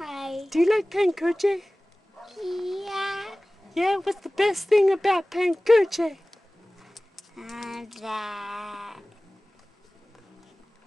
Hi. Do you like Pancochi? Yeah. Yeah, what's the best thing about Pancochi? And that.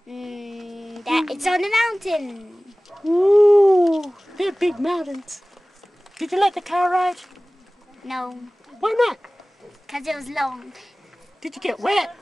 Mm, that it's on a mountain. Ooh, they're big mountains. Did you like the car ride? No, Why not? because it was long. Did you get wet?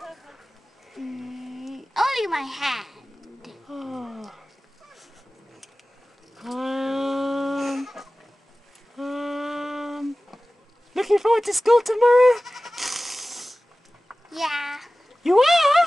Mm, only my hand. Oh. Looking forward to school tomorrow? Yeah. You are?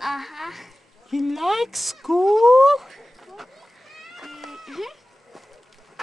Uh huh. You like school? hmm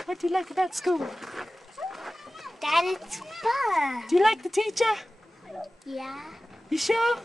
What do you like about school? That it's fun. Do you like the teacher? Yeah. You sure?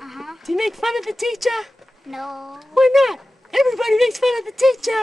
Uh huh. Do you make fun of the teacher? No. Why not? Everybody makes fun of the teacher.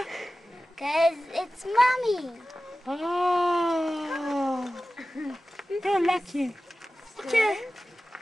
Because it's mommy. Oh, lucky. Okay.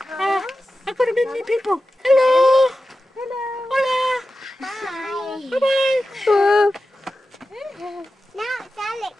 Uh, I'm going to meet new people. Hello. Hello. Hola. Bye. Bye-bye. Oh. Now it's Alex.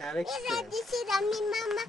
Alex. Era decir a mi mamá,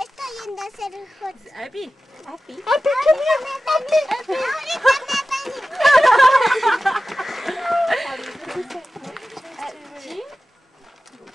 estoy yendo a hacer un hot. Abby. Abby. Abby, come here. Abby. Abby. Ahorita me venir.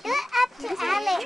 You're up to Alex.